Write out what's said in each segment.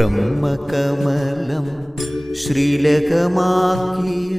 ബ്രഹ്മകമലം ശ്രീലകമാക്കിയ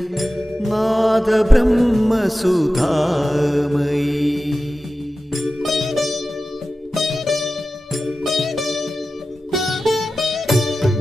നാദബ്രഹ്മസുധാമയി.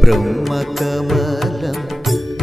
ബ്രഹ്മകമലം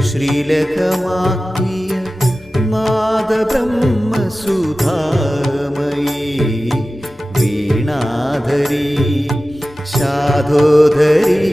ശ്രീലകമാക്കിയ നാദബ്രഹ്മസുധാമയി. വീണാധരി ശാധോധരി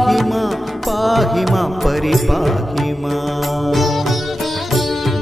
पाहि मा पाहि मा परिपाहि मा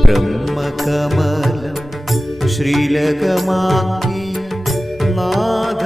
ब्रह्मकमलं कमलं श्रीलकमाखि माघ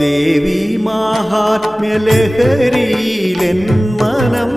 ദേവി മാഹാത്മ്യലഹരിയിലെൻ മനം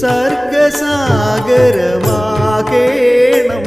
സർഗസാഗരമാകേണം.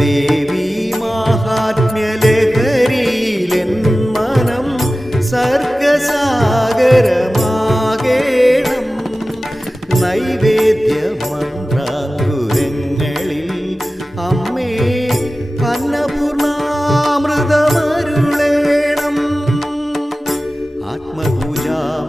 ദേവി മാഹാത്മ്യലഹരിയിലെൻ മനം സർഗസാഗരമാകേണം. നൈവേദ്യ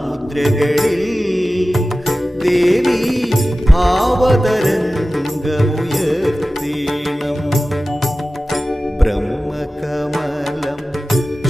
ആത്മപൂജാമുദ്രകളിൽ ദേവി ഭാവതരംഗമുയർത്തീണം. ബ്രഹ്മകമലം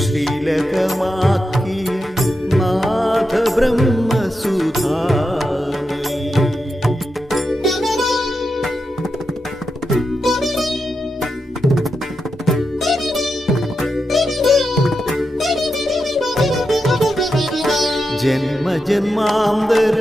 ശ്രീലകമാക്കിയ നാഥബ്രഹ്മസുധാമയീ ജന്മ ജന്മാന്തര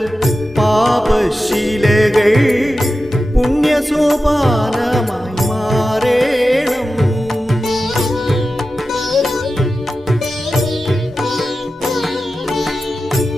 പാപശീലകൾ പുണ്യസോപാനമായി മാറേണം.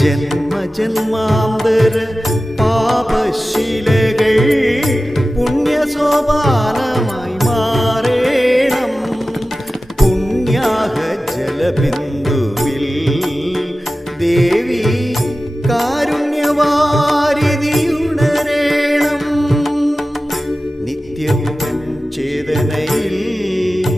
ജന്മ ജന്മാന്തര പാപശീലകൾ പുണ്യസോപാനമായി മാറേണം. പുണ്യാഹ ജലബിന്ദു